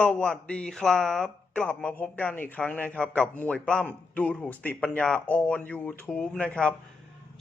สวัสดีครับ กลับมาพบกันอีกครั้งนะครับ กับมวยปล้ำดูถูกสติปัญญา on YouTube นะครับ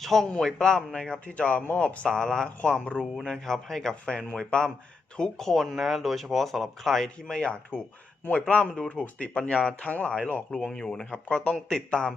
ช่องมวยปล้ำนะครับ ที่จะมอบสาระความรู้นะครับ ให้กับแฟนมวยปล้ำทุกคนนะ โดยเฉพาะสำหรับใครที่ไม่อยากถูกมวยปล้ำดูถูกสติปัญญาทั้งหลายหลอกลวงอยู่นะครับ ก็ต้องติดตาม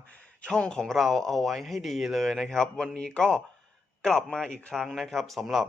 ช่องของเราเอาไว้ให้ดีเลยนะครับ วันนี้ก็กลับมาอีกครั้งนะครับสำหรับ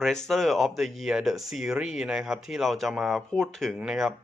Wrestler of the Year The Series นะครับ ที่เราจะมาพูดถึงนะครับ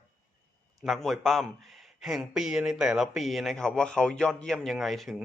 นักมวยปั้มแห่งปีในแต่ละปีนะครับ ว่าเขายอดเยี่ยมยังไงถึง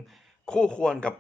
คู่ควรกับ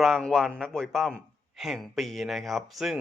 รางวัลนักมวยปั้มแห่งปีนะครับ ซึ่ง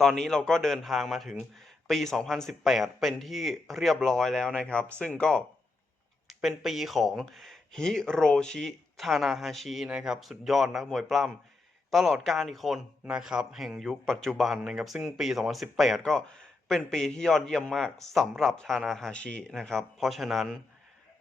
ตอนนี้เราก็เดินทางมาถึงปี 2018 เป็นที่เรียบร้อยแล้วนะครับ ซึ่งก็เป็นปีของฮิโรชิทานาฮาชินะครับ สุดยอดนักมวยปล้ำ ตลอดการอีกคนนะครับแห่งยุคปัจจุบันนะครับซึ่งปี 2018 ก็เป็นปีที่ยอดเยี่ยมมากสำหรับทานาฮาชินะครับเพราะฉะนั้น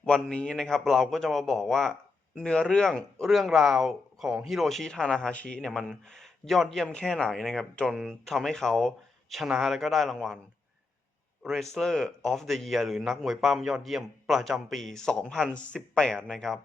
วันนี้นะครับเราก็จะมาบอกว่าเนื้อเรื่องเรื่องราวของฮิโรชิทานาฮาชิเนี่ยมันยอดเยี่ยมแค่ไหนนะครับจนทำให้เขาชนะแล้วก็ได้รางวัล Wrestler of the Year หรือนักมวยปั้มยอดเยี่ยมประจำปี 2018 นะครับ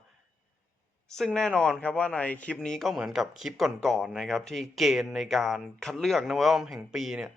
ซึ่งแน่นอนครับว่าในคลิปนี้ก็เหมือนกับคลิปก่อนๆนะครับ ที่เกณฑ์ในการคัดเลือกนักมวยปั้มแห่งปีเนี่ย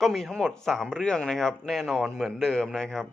ก็มีทั้งหมด 3 เรื่องนะครับ แน่นอนเหมือนเดิมนะครับ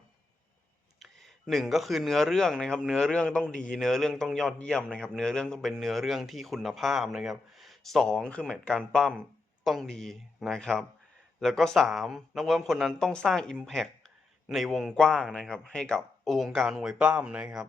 หนึ่งก็คือเนื้อเรื่องนะครับ เนื้อเรื่องต้องดีเนื้อเรื่องต้องยอดเยี่ยมนะครับ เนื้อเรื่องต้องเป็นเนื้อเรื่องที่คุณภาพนะครับสองคือแมตช์การปล้ำต้องดีนะครับ แล้วก็สามนักมวยปั้มคนนั้นต้องสร้าง Impact ในวงกว้างนะครับ ให้กับวงการมวยปล้ำนะครับ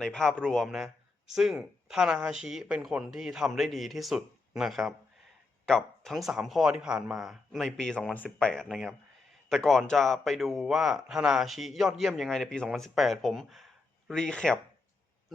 ในภาพรวมนะ ซึ่งทานาฮาชิเป็นคนที่ทำได้ดีที่สุดนะครับ กับทั้ง 3 ข้อที่ผ่านมาในปี 2018 นะครับ แต่ก่อนจะไปดูว่าทานาฮาชิยอดเยี่ยมยังไงในปี 2018 ผมรีแคป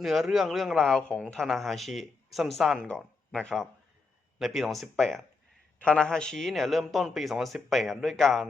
เนื้อเรื่องเรื่องราวของทานาฮาชิสั้นๆก่อนนะครับ ในปี 2018 ทานาฮาชิเนี่ยเริ่มต้นปี 2018 ด้วยการ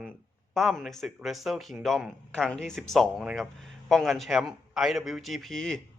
ปั้มในศึก Wrestle Kingdom ครั้งที่ 12 นะครับ ป้องกันแชมป์ IWGP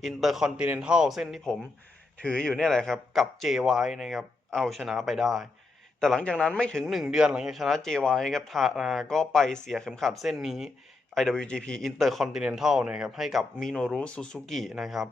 Intercontinental เส้นที่ผมถืออยู่เนี่ยแหละครับ กับ JY นะครับ เอาชนะไปได้ แต่หลังจากนั้นไม่ถึง 1 เดือนหลังจากชนะ JY ครับทานาก็ไปเสียเข็มขัดเส้นนี้ IWGP Intercontinental นะครับให้กับมิโนรุซูซูกินะครับ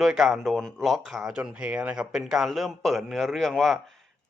ด้วยการโดนล็อกขาจนแพ้นะครับ เป็นการเริ่มเปิดเนื้อเรื่องว่า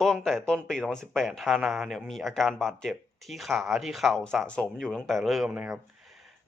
ตั้งแต่ต้นปี 2018 ทานาเนี่ยมีอาการบาดเจ็บที่ขาที่เข่าสะสมอยู่ตั้งแต่เริ่มนะครับ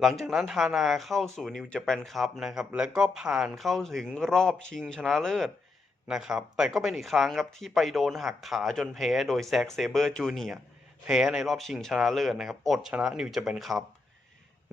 หลังจากนั้นทานาเข้าสู่นิว j แปนคัพนะครับ แล้วก็ผ่านเข้าถึงรอบชิงชนะเลิศนะครับ แต่ก็เป็นอีกครั้งครับที่ไปโดนหักขาจนแพ้โดยแซกเซเบอร์จูเนียแพ้ในรอบชิงชนะเลิศนะครับ อดชนะนิว j แปนคัพ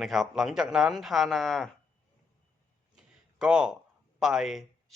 นะครับ หลังจากนั้นทานา ก็ไป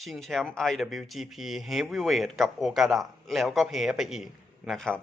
ชิงแชมป์ IWGP Heavyweight กับโอกาดะแล้วก็แพ้ไปอีกนะครับ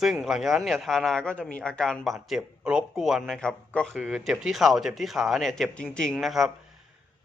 ซึ่งหลังจากนั้นเนี่ยทานาก็จะมีอาการบาดเจ็บรบกวนนะครับ ก็คือเจ็บที่เข่าเจ็บที่ขาเนี่ยเจ็บจริง ๆนะครับ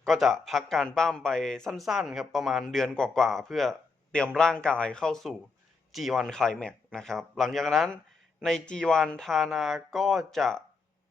ก็จะพักการป้ามไปสั้นๆครับประมาณเดือนกว่าๆเพื่อเตรียมร่างกายเข้าสู่ G1 Climax นะครับ หลังจากนั้นใน G1 ทานาก็จะ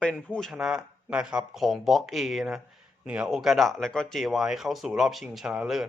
เป็นผู้ชนะนะครับของบล็อก A นะเหนือโอกาดะแล้วก็ JY เข้าสู่รอบชิงชนะเลิศ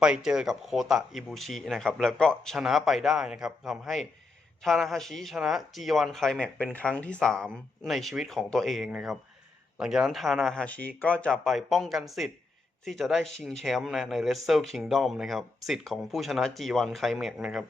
ไปเจอกับโคตะอิบุชินะครับแล้วก็ชนะไปได้นะครับทำให้ ทานาฮาชิชนะ G1 Climax เป็นครั้งที่ 3 ในชีวิตของตัวเองนะครับ หลังจากนั้นทานาฮาชิก็จะไปป้องกันสิทธิ์ที่จะได้ชิงแชมป์นะใน Wrestle Kingdom นะครับ สิทธิ์ของผู้ชนะ G1 Climax นะครับ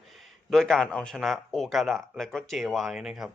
ด้วยการเอาชนะโอกาดะและก็ JY นะครับ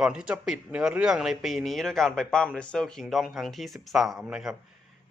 ก่อนที่จะปิดเนื้อเรื่องในปีนี้ด้วยการไปปั้ม Wrestle Kingdom ครั้งที่ 13 นะครับ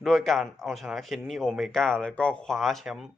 ด้วยการเอาชนะเคนนี่โอเมก้าแล้วก็คว้าแชมป์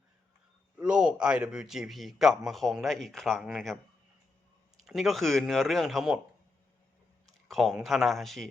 โลก IWGP กลับมาครองได้อีกครั้งนะครับ นี่ก็คือเนื้อเรื่องทั้งหมดของทานาฮาชิ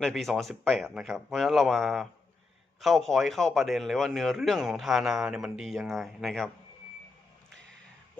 ในปี 2018 นะครับ เพราะฉะนั้นเรามาเข้าพอยต์เข้าประเด็นเลยว่าเนื้อเรื่องของทานาเนี่ยมันดียังไงนะครับ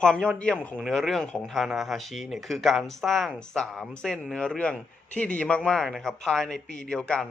ความยอดเยี่ยมของเนื้อเรื่องของทานาฮาชิเนี่ยคือการสร้าง 3 เส้นเนื้อเรื่องที่ดีมากๆนะครับ ภายในปีเดียวกัน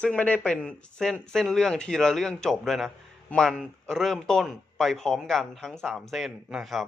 ซึ่งไม่ได้เป็นเส้นเส้นเรื่องทีละเรื่องจบด้วยนะ มันเริ่มต้นไปพร้อมกันทั้ง 3 เส้นนะครับ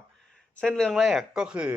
เส้นเรื่องแรกก็คือ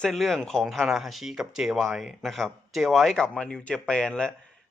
เส้นเรื่องของทานาฮาชิกับ JY นะครับ JY กลับมานิวเจแปนและ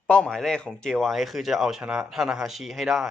เป้าหมายแรกของ JY คือจะเอาชนะทานาฮาชิให้ได้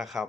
นะครับ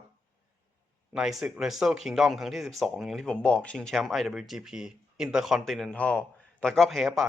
ในศึก Wrestle Kingdom ครั้งที่ 12 อย่างที่ผมบอกชิงแชมป์ IWGP Intercontinental แต่ก็แพ้ไป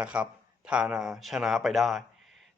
นะครับ ทานาชนะไปได้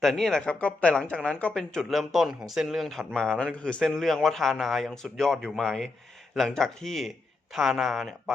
แต่นี่แหละครับก็แต่หลังจากนั้นก็เป็นจุดเริ่มต้นของเส้นเรื่องถัดมา นั่นก็คือเส้นเรื่องว่าทานายังสุดยอดอยู่ไหม หลังจากที่ทานาเนี่ยไป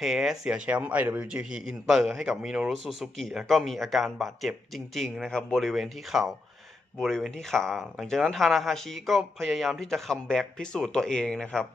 แพ้เสียแชมป์ IWGP Inter ให้กับมิโนรุซูซูกิแล้วก็มีอาการบาดเจ็บจริง ๆ นะครับ บริเวณที่เข่าบริเวณที่ขา หลังจากนั้นทานาฮาชิก็พยายามที่จะคัมแบ็กพิสูจน์ตัวเองนะครับ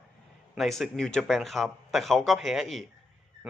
ในศึกนิวเจแปนครับ แต่เขาก็แพ้อีก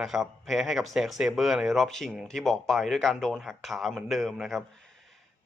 นะครับ แพ้ให้กับแซกเซเบอร์ในรอบชิงที่บอกไปด้วยการโดนหักขาเหมือนเดิมนะครับ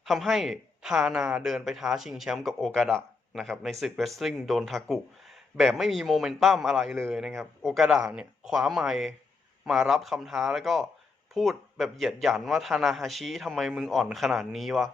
ทำให้ทานาเดินไปท้าชิงแชมป์กับโอกาดะนะครับในศึกเวสลิงโดนทากุ แบบไม่มีโมเมนตัมอะไรเลยนะครับ โอกาดะเนี่ยคว้าไมค์มารับคำท้าแล้วก็พูดแบบเหยียดหยันว่าทานาฮาชิทำไมมึงอ่อนขนาดนี้วะ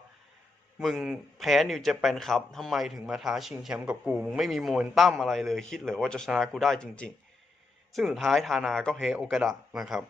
มึงแพ้นิวเจแปนครับทำไมถึงมาท้าชิงแชมป์กับกู มึงไม่มีโมเมนตัมอะไรเลย คิดเหรอว่าจะชนะกูได้จริง ๆ ซึ่งสุดท้ายทานาก็แพ้โอกาดะนะครับ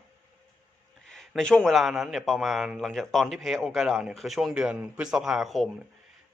ในช่วงเวลานั้นเนี่ยประมาณหลังจากตอนที่แพ้โอกาดะเนี่ยคือช่วงเดือนพฤษภาคม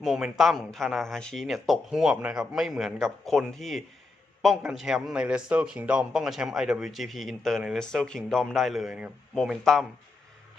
โมเมนตัมของทานาฮาชิเนี่ยตกหวบนะครับ ไม่เหมือนกับคนที่ ป้องกันแชมป์ใน Wrestle Kingdom ป้องกันแชมป์ IWGP Inter ใน Wrestle Kingdom ได้เลยนะครับโมเมนตัม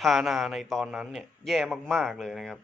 ทานาในตอนนั้นเนี่ยแย่มาก ๆ เลยนะครับ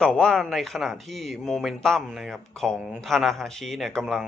แต่ว่าในขณะที่โมเมนตัมนะครับของทานาฮาชิเนี่ยกำลัง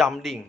ดำดิ่ง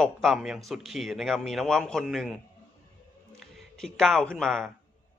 ตกต่ำอย่างสุดขีดนะครับ มีนักว่ามคนหนึ่งที่ก้าวขึ้นมา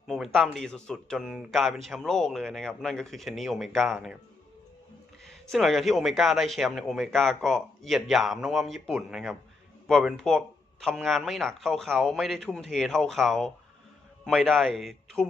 โมเมนตัมดีสุด ๆ จนกลายเป็นแชมป์โลกเลยนะครับ นั่นก็คือเคนนี่โอเมก้านะครับ ซึ่งหลังจากที่โอเมก้าได้แชมป์เนี่ยโอเมก้าก็เหยียดหยามนักว่ามญี่ปุ่นนะครับ ว่าเป็นพวกทำงานไม่หนักเท่าเขา ไม่ได้ทุ่มเทเท่าเขา ไม่ได้ทุ่ม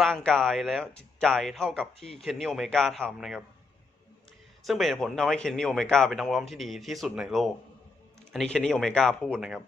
ร่างกายและจิตใจเท่ากับที่เคนนี่โอเมก้าทำนะครับ ซึ่งเป็นผลทำให้เคนนี่โอเมก้าเป็นนักร้องที่ดีที่สุดในโลก อันนี้เคนนี่โอเมก้าพูดนะครับ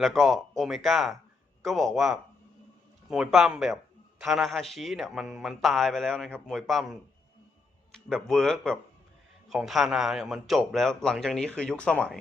แล้วก็โอเมก้าก็บอกว่ามวยปั้มแบบทานาฮาชิเนี่ยมันมันตายไปแล้วนะครับมวยปั้มแบบเวิร์กแบบ ของทานาเนี่ยมันจบแล้วหลังจากนี้คือยุคสมัย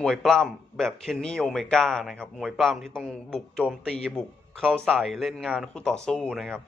มวยปล้ำแบบเคนนี่โอเมก้านะครับ มวยปล้ำที่ต้องบุกโจมตีบุกเข้าใส่เล่นงานคู่ต่อสู้นะครับ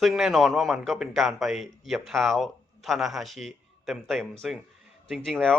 ซึ่งแน่นอนว่ามันก็เป็นการไปเหยียบเท้าทานาฮาชิเต็มๆ ซึ่งจริงๆแล้ว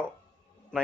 ใน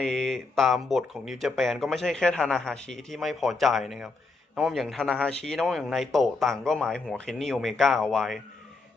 ตามบทของนิวเจแปนก็ไม่ใช่แค่ทานาฮาชิที่ไม่พอใจนะครับน้องอย่างทานาฮาชิน้องอย่างไนโตะต่างก็หมายหัวเคนนี่โอเมก้าเอาไว้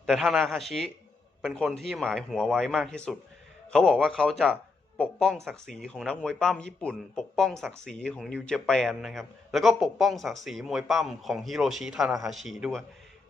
แต่ทานาฮาชิเป็นคนที่หมายหัวไว้มากที่สุด เขาบอกว่าเขาจะปกป้องศักดิ์ศรีของนักมวยปั้มญี่ปุ่น ปกป้องศักดิ์ศรีของนิวเจแปนนะครับแล้วก็ปกป้องศักดิ์ศรีมวยปั้มของฮิโรชิทานาฮาชิด้วย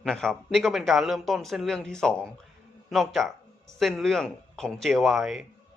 นะครับนี่ก็เป็นการเริ่มต้นเส้นเรื่องที่ 2 นอกจากเส้นเรื่องของ JY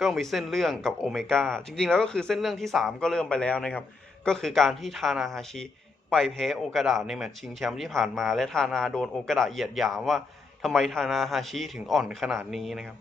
ก็มีเส้นเรื่องกับโอเมก้าจริงๆ แล้วก็คือเส้นเรื่องที่ 3 ก็เริ่มไปแล้วนะครับ ก็คือการที่ทานาฮาชิไปแพ้โอกาดะในแมตช์ชิงแชมป์ที่ผ่านมา และทานาโดนโอกาดะเหยียดหยามว่าทำไมทานาฮาชิถึงอ่อนขนาดนี้นะครับ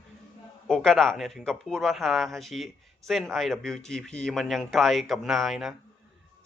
โอกาดะเนี่ยถึงกับพูดว่าทานาฮาชิเส้น IWGP มันยังไกลกับนายนะ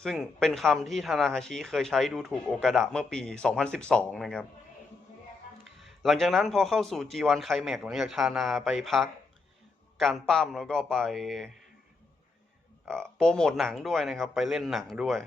ซึ่งเป็นคำที่ทานาฮาชิเคยใช้ดูถูกโอกาดะเมื่อปี 2012 นะครับ หลังจากนั้นพอเข้าสู่ G1 ไคลแม็กหลังจากทานาไปพักการปั้มแล้วก็ไปโปรโมทหนังด้วยนะครับ ไปเล่นหนังด้วย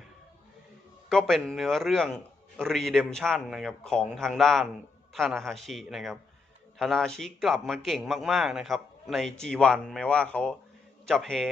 ก็เป็นเนื้อเรื่อง Redemption นะครับ ของทางด้านทานาฮาชินะครับ ทานาชิกลับมาเก่งมากๆนะครับ ใน G1 แม้ว่าเขาจะแพ้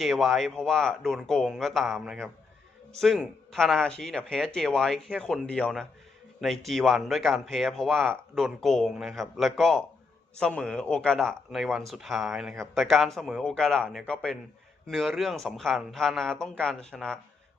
JY เพราะว่าโดนโกงก็ตามนะครับ ซึ่งทานาฮาชิเนี่ยแพ้ JY แค่คนเดียวนะใน G1 ด้วยการแพ้เพราะว่าโดนโกงนะครับ แล้วก็เสมอโอกาดะในวันสุดท้ายนะครับ แต่การเสมอโอกาดะเนี่ยก็เป็นเนื้อเรื่องสำคัญ ทานาต้องการจะชนะ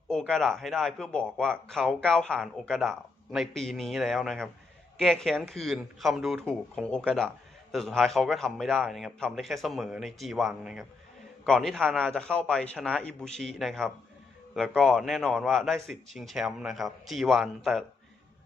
โอกาดะให้ได้เพื่อบอกว่าเขาก้าวผ่านโอกาดะในปีนี้แล้วนะครับ แก้แค้นคืนคำดูถูกของโอกาดะ แต่สุดท้ายเขาก็ทำไม่ได้นะครับทำได้แค่เสมอใน G1 นะครับ ก่อนที่ทานาจะเข้าไปชนะอิบุชินะครับ แล้วก็แน่นอนว่าได้สิทธิ์ชิงแชมป์นะครับ G1 แต่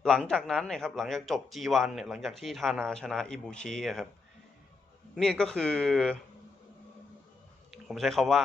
หลังจากนั้นเนี่ยครับหลังจากจบ G1 เนี่ยหลังจากที่ทานาชนะอิบุชิครับนี่ก็คือ ผมใช้คำว่า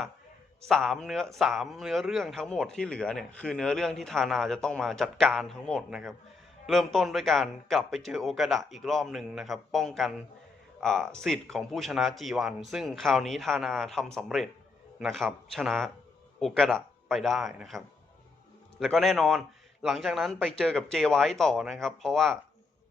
สามเนื้อสามเนื้อเรื่องทั้งหมดที่เหลือเนี่ยคือเนื้อเรื่องที่ทานาจะต้องมาจัดการทั้งหมดนะครับ เริ่มต้นด้วยการกลับไปเจอโอกาดะอีกรอบหนึ่งนะครับ ป้องกันสิทธิ์ของผู้ชนะ G1 ซึ่งคราวนี้ทานาทำสำเร็จนะครับ ชนะโอกาดะไปได้นะครับ แล้วก็แน่นอนหลังจากนั้นไปเจอกับ JY ต่อนะครับ เพราะว่า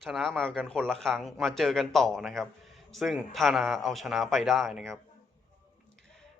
ชนะมากันคนละครั้งมาเจอกันต่อนะครับ ซึ่งทานาเอาชนะไปได้นะครับ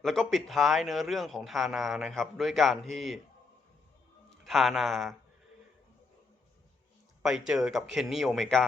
แล้วก็ปิดท้ายเนื้อเรื่องของทานานะครับ ด้วยการที่ทานา ไปเจอกับเคนนี่โอเมก้า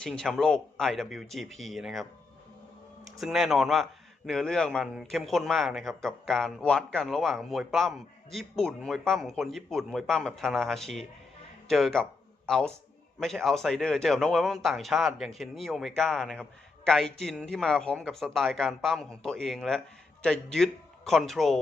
ชิงแชมป์โลก IWGP นะครับ ซึ่งแน่นอนว่าเนื้อเรื่องมันเข้มข้นมากนะครับ กับการวัดกันระหว่างมวยปล้ำญี่ปุ่น มวยปล้ำของคนญี่ปุ่น มวยปล้ำแบบทานาฮาชิ เจอกับเอาไม่ใช่เอาไซเดอร์ เจอกับนักมวยปล้ำต่างชาติอย่างเคนนี่โอเมก้านะครับ ไกจินที่มาพร้อมกับสไตล์การปล้ำของตัวเองและจะยึดคอนโทรล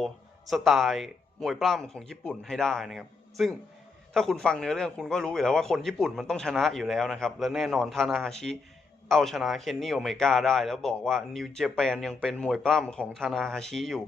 สไตล์มวยปล้ำของญี่ปุ่นให้ได้นะครับ ซึ่ง ถ้าคุณฟังเนื้อเรื่องคุณก็รู้อยู่แล้วว่าคนญี่ปุ่นมันต้องชนะอยู่แล้วนะครับ และแน่นอนทานาฮาชิเอาชนะเคนนี่โอเมก้าได้ แล้วบอกว่านิวเจแปนยังเป็นมวยปล้ำของทานาฮาชิอยู่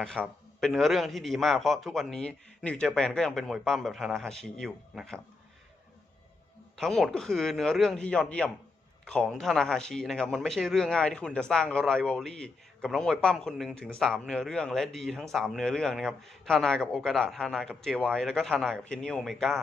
นะครับ เป็นเนื้อเรื่องที่ดีมากเพราะทุกวันนี้นิวเจแปนก็ยังเป็นมวยปล้ำแบบทานาฮาชิอยู่นะครับ ทั้งหมดก็คือเนื้อเรื่องที่ยอดเยี่ยม ของทานาฮาชินะครับ มันไม่ใช่เรื่องง่ายที่คุณจะสร้างไรวอลลี่กับน้องมวยปั้มคนหนึ่งถึง 3 เนื้อเรื่อง และดีทั้ง 3 เนื้อเรื่องนะครับทานากับโอกาดะทานากับเจไวแล้วก็ทานากับเคนนี่โอเมก้า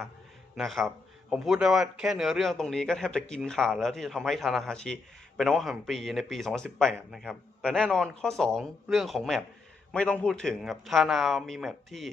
นะครับผมพูดได้ว่าแค่เนื้อเรื่องตรงนี้ก็แทบจะกินขาดแล้วที่จะทำให้ทานาฮาชิ เป็นนักมวยแห่งปีในปี 2018 นะครับ แต่แน่นอนข้อ 2 เรื่องของแมตช์ไม่ต้องพูดถึงครับทานามีแมตช์ที่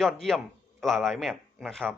ยอดเยี่ยมหลายๆแมตช์นะครับ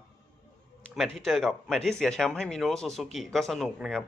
แมตช์ที่เจอกับแมตช์ที่เสียแชมป์ให้มิโนรุซูซูกิก็สนุกนะครับ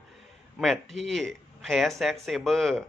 แมตช์ที่แพ้แซ็กเซเบอร์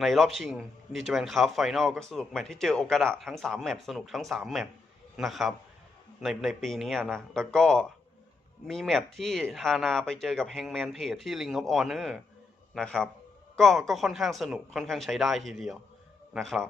ในรอบชิงดีจแมนคัพไฟนอลก็สนุกแมตช์ที่เจอโอกาดะทั้ง 3 แมตช์สนุกทั้ง 3 แมตช์นะครับ ในในปีนี้นะ แล้วก็มีแมตช์ที่ทานาไปเจอกับแฮงแมนเพจที่ Ring of Honor นะครับ ก็ก็ค่อนข้างสนุกค่อนข้างใช้ได้ทีเดียวนะครับ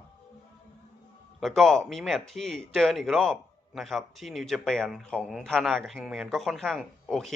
แล้วก็มีแมตช์ที่เจออีกรอบนะครับ ที่นิวเจแปนของทานากับแฮงแมนก็ค่อนข้างโอเค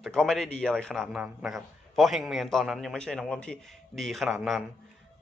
แต่ก็ไม่ได้ดีอะไรขนาดนั้นนะครับ เพราะแฮงแมนตอนนั้นยังไม่ใช่นักมวยที่ดีขนาดนั้น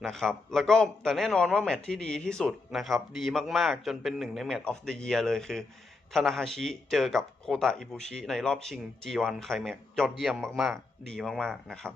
นะครับ แล้วก็แต่แน่นอนว่าแมตช์ที่ดีที่สุดนะครับ ดีมากๆ จนเป็นหนึ่งในแมตช์ออฟเดอะเยียร์เลยคือทานาฮาชิเจอกับโคตะอิบุชิในรอบชิง G1 ไคลแม็กยอดเยี่ยมมากๆ ดีมากๆนะครับ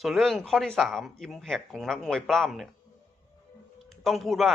ส่วนเรื่องข้อที่ 3 Impact ของนักมวยปล้ำเนี่ย ต้องพูดว่า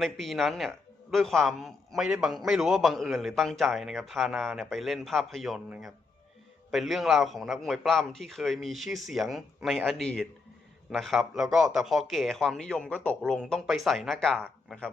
ในปีนั้นเนี่ย ด้วยความไม่ได้บังไม่รู้ว่าบังเอิญหรือตั้งใจนะครับ ทานาเนี่ยไปเล่นภาพยนตร์นะครับ เป็นเรื่องราวของนักมวยปล้ำที่เคยมีชื่อเสียงในอดีตนะครับแล้วก็แต่พอแก่ความนิยมก็ตกลงต้องไปใส่หน้ากากนะครับ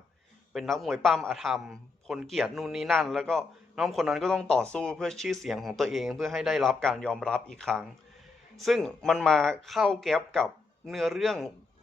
เป็นนักมวยปล้ำอธรรม คนเกียดนู่นนี่นั่น แล้วก็น้องคนนั้นก็ต้องต่อสู้เพื่อชื่อเสียงของตัวเองเพื่อให้ได้รับการยอมรับอีกครั้ง ซึ่งมันมาเข้าแก๊ปกับเนื้อเรื่อง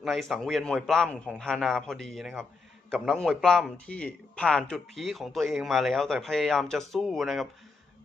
ในสังเวียนมวยปล้ำของทานาพอดีนะครับ กับนักมวยปล้ำที่ผ่านจุดพีของตัวเองมาแล้ว แต่พยายามจะสู้นะครับ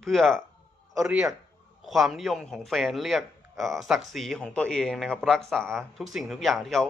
เพื่อเรียก ความนิยมของแฟนเรียกศักดิ์ศรีของตัวเองนะครับ รักษาทุกสิ่งทุกอย่างที่เขา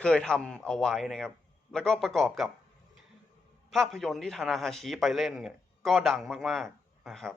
เคยทำเอาไว้นะครับ แล้วก็ประกอบกับภาพยนตร์ที่ทานาฮาชิไปเล่นเนี่ยก็ดังมากๆนะครับ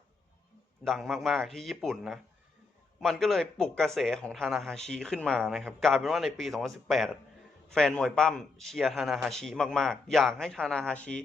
ดังมากๆที่ญี่ปุ่นนะมันก็เลยปลุกกระแสของทานาฮาชิขึ้นมานะครับ กลายเป็นว่าในปี 2018 แฟนมวยปั้มเชียร์ทานาฮาชิมากๆ อยากให้ทานาฮาชิ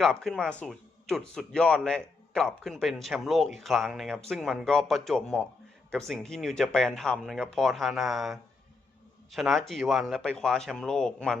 กลับขึ้นมาสู่จุดสุดยอดและ กลับขึ้นเป็นแชมป์โลกอีกครั้งนะครับ ซึ่งมันก็ประจวบเหมาะกับสิ่งที่นิวเจแปนทำนะครับ พอทานาชนะจีวันและไปคว้าแชมป์โลกมัน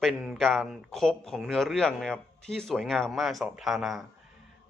เป็นการครบของเนื้อเรื่องนะครับที่สวยงามมากสำหรับทานา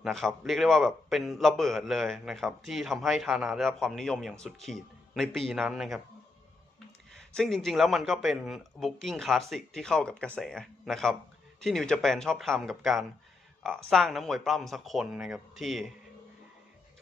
นะครับ เรียกได้ว่าแบบเป็นระเบิดเลยนะครับ ที่ทำให้ทานาได้รับความนิยมอย่างสุดขีดในปีนั้นนะครับ ซึ่งจริงๆแล้วมันก็เป็น booking classic ที่เข้ากับกระแสนะครับ ที่นิวจแปนชอบทำกับการ สร้างน้ำมวยปล้ำสักคนนะครับที่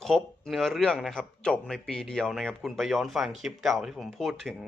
ครบเนื้อเรื่องนะครับ จบในปีเดียวนะครับ คุณไปย้อนฟังคลิปเก่าที่ผมพูดถึง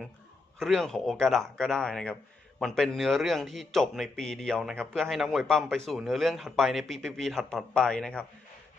เรื่องของโอกาดะก็ได้นะครับ มันเป็นเนื้อเรื่องที่จบในปีเดียวนะครับ เพื่อให้นักมวยปั้มไปสู่เนื้อเรื่องถัดไปในปีปีๆถัดถัดไปนะครับ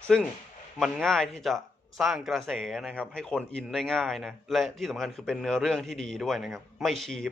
ซึ่งมันง่ายที่จะสร้างกระแสนะครับ ให้คนอินได้ง่ายนะและที่สำคัญคือเป็นเนื้อเรื่องที่ดีด้วยนะครับ ไม่ชีพ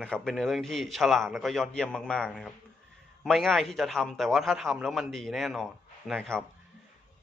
นะครับ เป็นเนื้อเรื่องที่ฉลาดแล้วก็ยอดเยี่ยมมากๆนะครับ ไม่ง่ายที่จะทำแต่ว่าถ้าทำแล้วมันดีแน่นอนนะครับ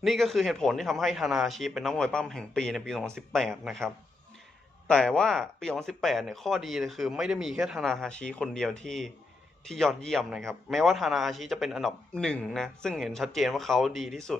นี่ก็คือเหตุผลที่ทำให้ธนาชีเป็นนักมวยปั้มแห่งปีในปี 2018 นะครับ แต่ว่าปี 2018 เนี่ยข้อดีเลยคือไม่ได้มีแค่ธนาฮาชิคนเดียวที่ที่ยอดเยี่ยมนะครับ แม้ว่าธนาฮาชิจะเป็นอันดับหนึ่งนะซึ่งเห็นชัดเจนว่าเขาดีที่สุด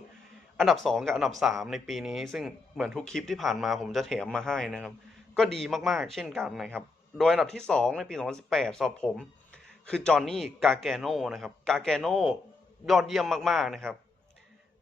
อันดับ 2 กับอันดับ 3 ในปีนี้ ซึ่งเหมือนทุกคลิปที่ผ่านมาผมจะแถมมาให้นะครับ ก็ดีมากๆ เช่นกันนะครับ โดยอันดับที่ 2 ในปี 2018สำหรับผม คือจอห์นนี่กาแกโนนะครับกาแกโนยอดเยี่ยมมากๆนะครับ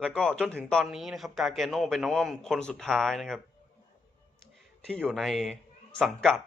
แล้วก็จนถึงตอนนี้นะครับกาแกโนเป็นนักว่าคนสุดท้ายนะครับ ที่อยู่ในสังกัด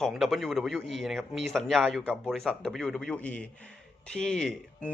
ของ WWE นะครับมีสัญญาอยู่กับบริษัท WWE ที่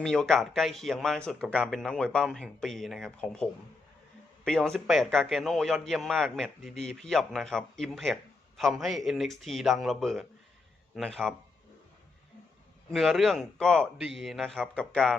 มีโอกาสใกล้เคียงมากที่สุดกับการเป็นนักมวยปั้มแห่งปีนะครับของผม ปี 2018 กาเกโนยอดเยี่ยมมาก แมตช์ดีๆเพียบนะครับ Impact ทำให้ NXT ดังระเบิดนะครับ เนื้อเรื่องก็ดีนะครับกับการ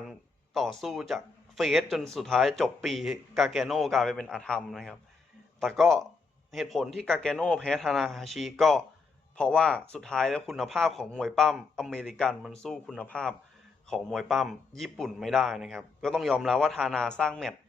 ต่อสู้จากเฟสจนสุดท้ายจบปีกาเกโนกลายไปเป็นอาธรรมนะครับ แต่ก็เหตุผลที่กาเกโนแพ้ทานาฮาชิก็เพราะว่าสุดท้ายแล้วคุณภาพของมวยปั้มอเมริกันมันสู้คุณภาพของมวยปั้มญี่ปุ่นไม่ได้นะครับ ก็ต้องยอมรับว่าทานาสร้างแมตช์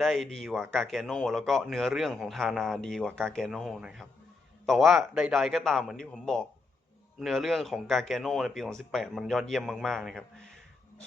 ได้ดีกว่ากาเกโนแล้วก็เนื้อเรื่องของทานาดีกว่ากาเกโนนะครับ แต่ว่าใด ๆก็ตามเหมือนที่ผมบอก เนื้อเรื่องของกาเกโนในปี 2018 มันยอดเยี่ยมมากๆนะครับ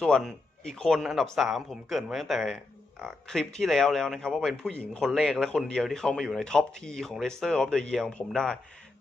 ส่วนอีกคนอันดับ 3 ผมเกรินไว้ตั้งแต่คลิปที่แล้วแล้วนะครับ ว่าเป็นผู้หญิงคนแรกและคนเดียวที่เข้ามาอยู่ในท็อปทีของ r a c e r of the Year ของผมได้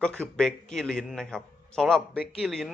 ก็คือเบกกี้ลินนะครับสำหรับเบกกี้ลิน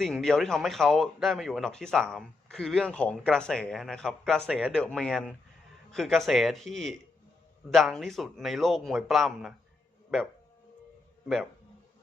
สิ่งเดียวที่ทำให้เขาได้มาอยู่อันดับที่ 3 คือเรื่องของกระแสนะครับ กระแสเดอะแมนคือกระแสที่ดังที่สุดในโลกมวยปล้ำนะแบบ แบบ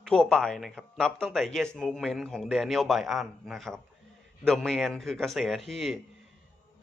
ทั่วไปนะครับ นับตั้งแต่ Yes Movement ของ Daniel Bryan นะครับ The Man คือกระแสที่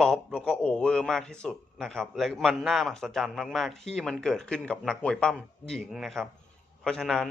ป๊อปแล้วก็โอเวอร์มากที่สุดนะครับ และมันน่ามหัศจรรย์มาก ๆ ที่มันเกิดขึ้นกับนักมวยปั้มหญิงนะครับ เพราะฉะนั้น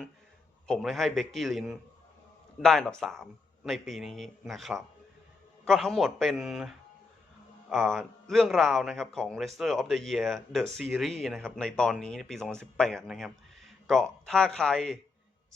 ผมเลยให้เบกกี้ลินได้อันดับ 3 ในปีนี้นะครับ ก็ทั้งหมดเป็นเรื่องราวนะครับของ Wrestler of the Year The Series นะครับในตอนนี้ในปี 2018 นะครับ ก็ถ้าใคร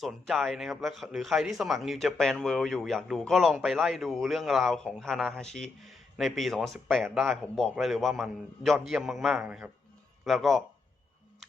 สนใจนะครับและหรือใครที่สมัคร New Japan World อยู่อยากดูก็ลองไปไล่ดูเรื่องราวของทานาฮาชิ ในปี 2018 ได้ผมบอกได้เลยว่ามันยอดเยี่ยมมาก ๆ นะครับ แล้วก็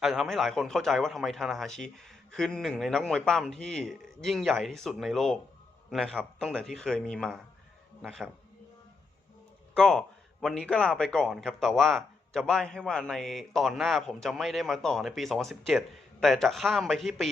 อาจจะทำให้หลายคนเข้าใจว่าทำไมทานาฮาชิ คือหนึ่งในนักมวยปั้มที่ยิ่งใหญ่ที่สุดในโลกนะครับ ตั้งแต่ที่เคยมีมานะครับ ก็วันนี้ก็ลาไปก่อนครับแต่ว่า จะใบ้ให้ว่าในตอนหน้าผมจะไม่ได้มาต่อในปี 2017 แต่จะข้ามไปที่ปี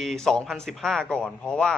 2015 ก่อน เพราะว่า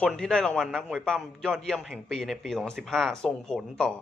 คนที่ได้รางวัลนักมวยปั้มยอดเยี่ยมแห่งปีในปี 2015 ส่งผลต่อ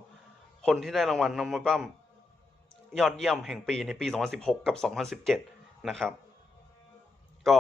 คนที่ได้รางวัลนักมวยปั้มยอดเยี่ยมแห่งปีในปี 2016 กับ 2017 นะครับ ก็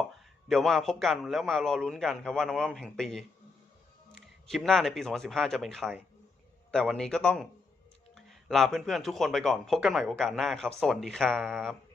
เดี๋ยวมาพบกันแล้วมารอลุ้นกันครับว่านักมวยปั้มแห่งปี คลิปหน้าในปี 2015 จะเป็นใคร แต่วันนี้ก็ต้อง ลาเพื่อนๆทุกคนไปก่อน พบกันใหม่โอกาสหน้าครับ สวัสดีครับ